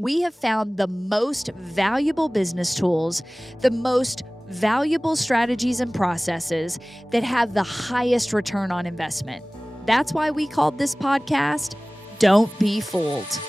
we have found the most valuable business tools, the most valuable strategies and processes that have the highest return on investment. That's why we called this podcast Don't Be Fooled.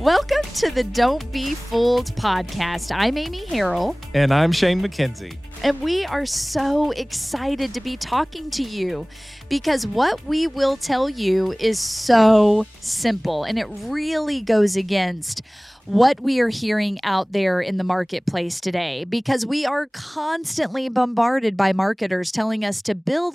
Welcome to the Don't Be Fooled podcast. I'm Amy Harrell. And I'm Shane McKenzie. And we are so excited to be talking to you because what we will tell you is so simple and it really goes against what we are hearing out there in the marketplace today because we are constantly bombarded by marketers telling us to build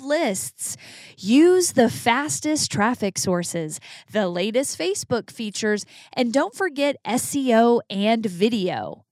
lists, use the fastest traffic sources, the latest Facebook features, and don't forget SEO and video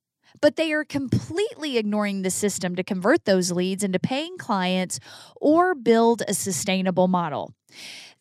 but they are completely ignoring the system to convert those leads into paying clients or build a sustainable model.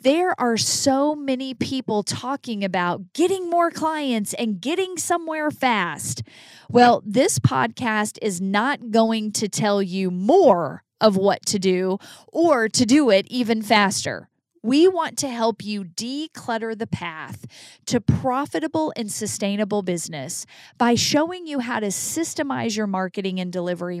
There are so many people talking about getting more clients and getting somewhere fast. Well, this podcast is not going to tell you more of what to do or to do it even faster. We want to help you declutter the path to profitable and sustainable business by showing you how to systemize your marketing and delivery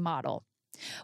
model.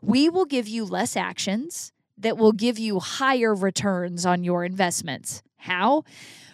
We will give you less actions that will give you higher returns on your investments. How?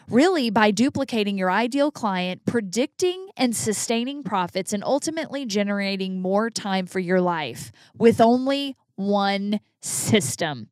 Really, by duplicating your ideal client, predicting and sustaining profits, and ultimately generating more time for your life with only one system.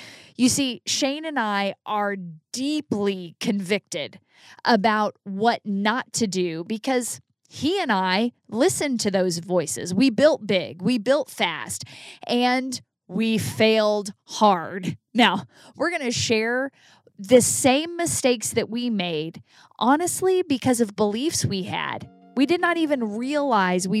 You see, Shane and I are deeply convicted about what not to do because he and I listened to those voices. We built big, we built fast, and we failed hard. Now, we're going to share the same mistakes that we made, honestly, because of beliefs we had. We did not even realize we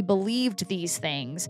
believed these things.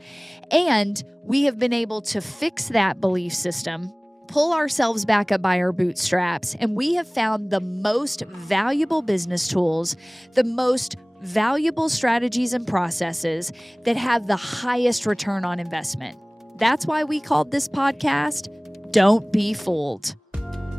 And we have been able to fix that belief system, pull ourselves back up by our bootstraps, and we have found the most valuable business tools, the most valuable strategies and processes that have the highest return on investment. That's why we called this podcast Don't Be Fooled.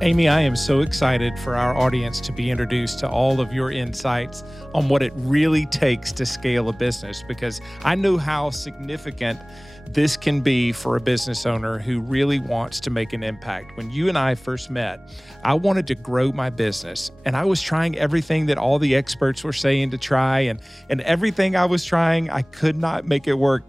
Amy, I am so excited for our audience to be introduced to all of your insights on what it really takes to scale a business because I know how significant this can be for a business owner who really wants to make an impact. When you and I first met, I wanted to grow my business and I was trying everything that all the experts were saying to try and and everything I was trying, I could not make it work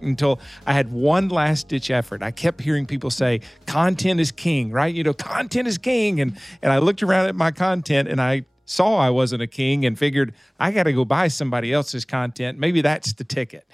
until I had one last ditch effort. I kept hearing people say content is king, right? You know, content is king and and I looked around at my content and I saw I wasn't a king and figured I got to go buy somebody else's content. Maybe that's the ticket.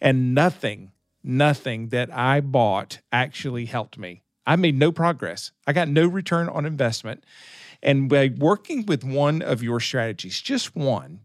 And nothing nothing that I bought actually helped me. I made no progress. I got no return on investment. And by working with one of your strategies, just one,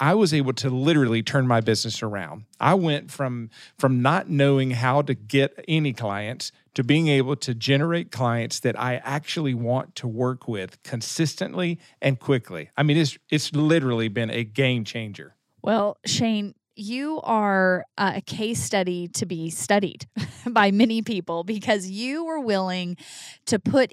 I was able to literally turn my business around. I went from from not knowing how to get any clients to being able to generate clients that I actually want to work with consistently and quickly. I mean, it's it's literally been a game changer. Well, Shane, you are uh, a case study to be studied by many people because you were willing to put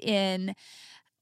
in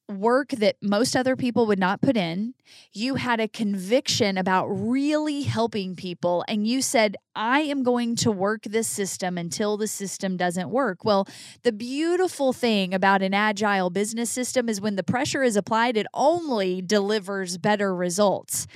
work that most other people would not put in. You had a conviction about really helping people, and you said, I am going to work this system until the system doesn't work. Well, the beautiful thing about an agile business system is when the pressure is applied, it only delivers better results.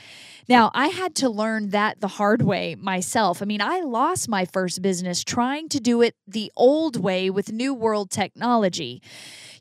Now, I had to learn that the hard way myself. I mean, I lost my first business trying to do it the old way with New World technology.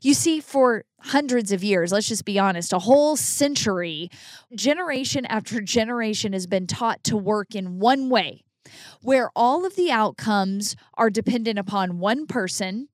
You see, for hundreds of years, let's just be honest, a whole century, generation after generation has been taught to work in one way, where all of the outcomes are dependent upon one person,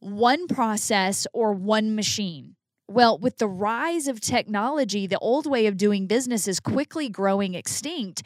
one process, or one machine. Well, with the rise of technology, the old way of doing business is quickly growing extinct.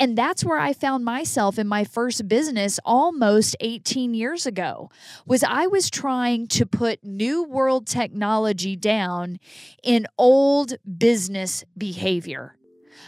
And that's where I found myself in my first business almost 18 years ago. Was I was trying to put new world technology down in old business behavior.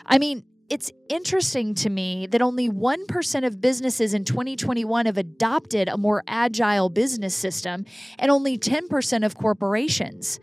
I mean, it's interesting to me that only 1% of businesses in 2021 have adopted a more agile business system and only 10% of corporations.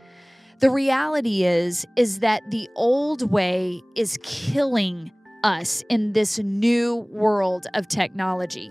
The reality is is that the old way is killing us in this new world of technology.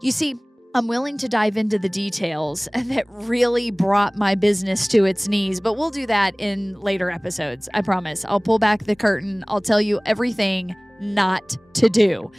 You see, I'm willing to dive into the details that really brought my business to its knees, but we'll do that in later episodes. I promise. I'll pull back the curtain. I'll tell you everything not to do.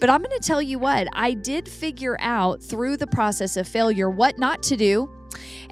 But I'm going to tell you what, I did figure out through the process of failure what not to do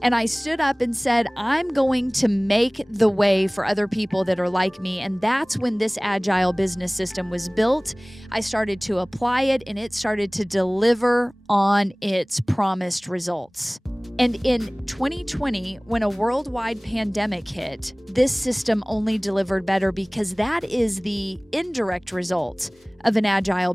and I stood up and said, I'm going to make the way for other people that are like me. And that's when this agile business system was built. I started to apply it and it started to deliver on its promised results. And in 2020, when a worldwide pandemic hit, this system only delivered better because that is the indirect result of an agile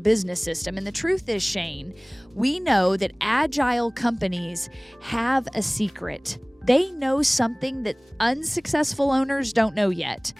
business system. And the truth is, Shane, we know that agile companies have a secret. They know something that unsuccessful owners don't know yet.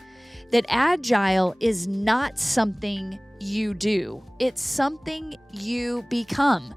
That agile is not something you do, it's something you become.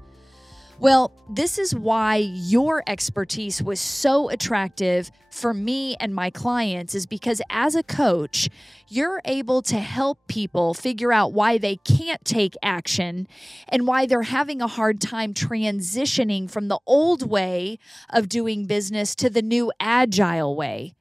Well, this is why your expertise was so attractive for me and my clients, is because as a coach, you're able to help people figure out why they can't take action and why they're having a hard time transitioning from the old way of doing business to the new agile way.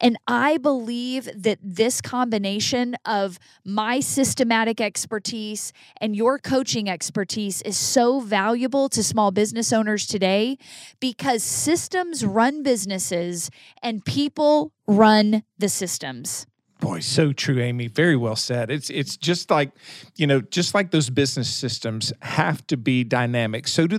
And I believe that this combination of my systematic expertise and your coaching expertise is so valuable to small business owners today because systems run businesses and people run the systems. Boy, so true, Amy. Very well said. It's it's just like, you know, just like those business systems have to be dynamic, so do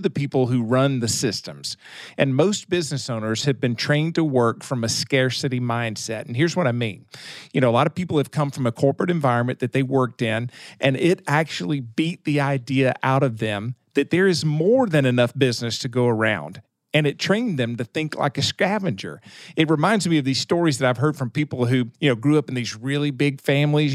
the people who run the systems. And most business owners have been trained to work from a scarcity mindset. And here's what I mean. You know, a lot of people have come from a corporate environment that they worked in, and it actually beat the idea out of them that there is more than enough business to go around and it trained them to think like a scavenger. It reminds me of these stories that I've heard from people who, you know, grew up in these really big families,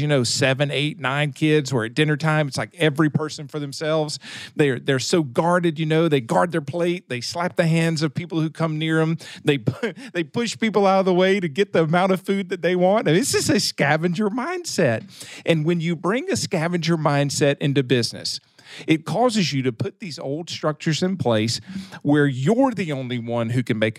you know, seven, eight, nine kids, where at dinner time it's like every person for themselves. They're they're so guarded, you know, they guard their plate, they slap the hands of people who come near them, they they push people out of the way to get the amount of food that they want. And it's just a scavenger mindset. And when you bring a scavenger mindset into business, it causes you to put these old structures in place where you're the only one who can make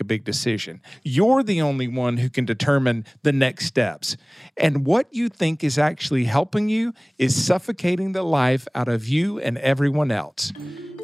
a big decision. You're the only one who can determine the next steps. And what you think is actually helping you is suffocating the life out of you and everyone else.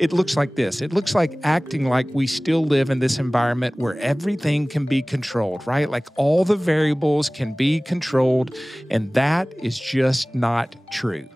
It looks like this. It looks like acting like we still live in this environment where everything can be controlled, right? Like all the variables can be controlled, and that is just not true.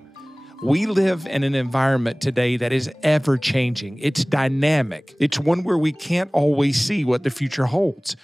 We live in an environment today that is ever changing. It's dynamic. It's one where we can't always see what the future holds.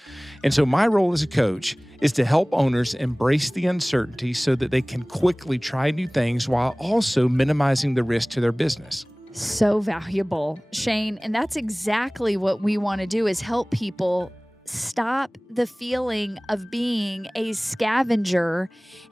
And so, my role as a coach is to help owners embrace the uncertainty so that they can quickly try new things while also minimizing the risk to their business so valuable shane and that's exactly what we want to do is help people stop the feeling of being a scavenger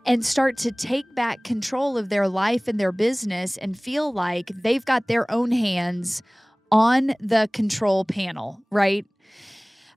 and start to take back control of their life and their business and feel like they've got their own hands on the control panel, right?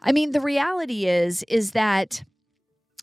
I mean, the reality is is that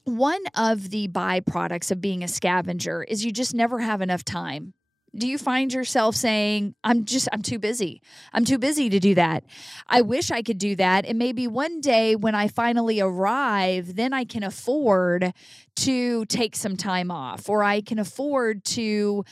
one of the byproducts of being a scavenger is you just never have enough time do you find yourself saying i'm just i'm too busy. I'm too busy to do that. I wish i could do that. And maybe one day when i finally arrive then i can afford to take some time off or i can afford to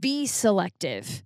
be selective.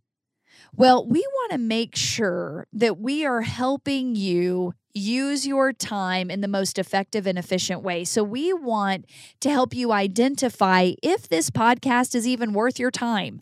Well, we want to make sure that we are helping you use your time in the most effective and efficient way. So, we want to help you identify if this podcast is even worth your time.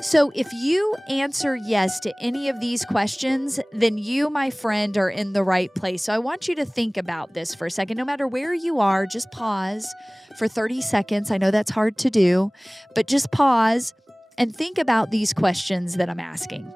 So, if you answer yes to any of these questions, then you, my friend, are in the right place. So, I want you to think about this for a second. No matter where you are, just pause for 30 seconds. I know that's hard to do, but just pause and think about these questions that I'm asking.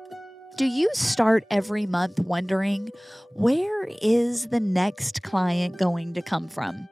Do you start every month wondering where is the next client going to come from?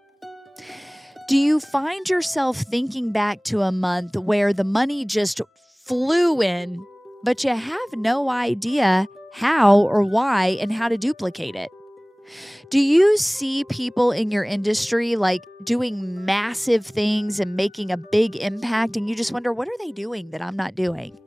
Do you find yourself thinking back to a month where the money just flew in, but you have no idea how or why and how to duplicate it? Do you see people in your industry like doing massive things and making a big impact, and you just wonder, what are they doing that I'm not doing?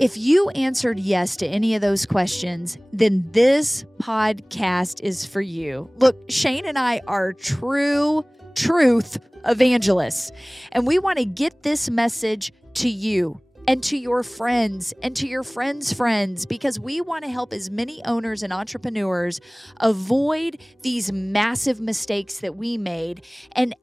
If you answered yes to any of those questions, then this podcast is for you. Look, Shane and I are true truth evangelists, and we want to get this message to you and to your friends and to your friends' friends because we want to help as many owners and entrepreneurs avoid these massive mistakes that we made and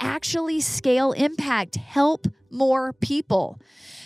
actually scale impact, help more people.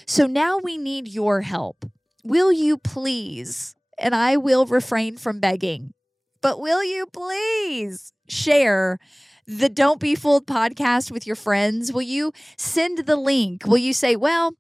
So now we need your help. Will you please, and I will refrain from begging, but will you please share? the Don't Be Fooled podcast with your friends? Will you send the link? Will you say, well,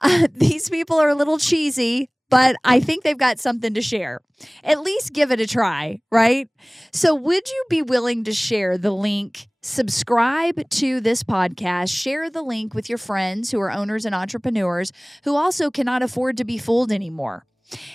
uh, these people are a little cheesy, but I think they've got something to share. At least give it a try, right? So, would you be willing to share the link? Subscribe to this podcast, share the link with your friends who are owners and entrepreneurs who also cannot afford to be fooled anymore.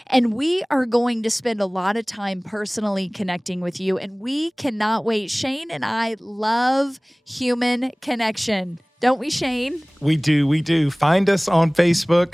And we are going to spend a lot of time personally connecting with you, and we cannot wait. Shane and I love human connection. Don't we, Shane? We do. We do. Find us on Facebook.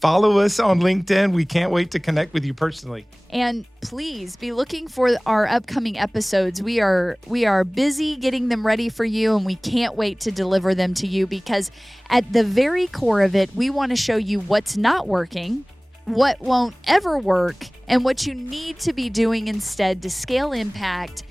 Follow us on LinkedIn. We can't wait to connect with you personally. And please be looking for our upcoming episodes. We are we are busy getting them ready for you and we can't wait to deliver them to you because at the very core of it, we want to show you what's not working, what won't ever work, and what you need to be doing instead to scale impact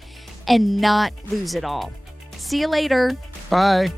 and not lose it all. See you later. Bye.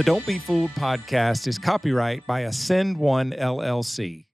The Don't Be Fooled podcast is copyright by Ascend One LLC.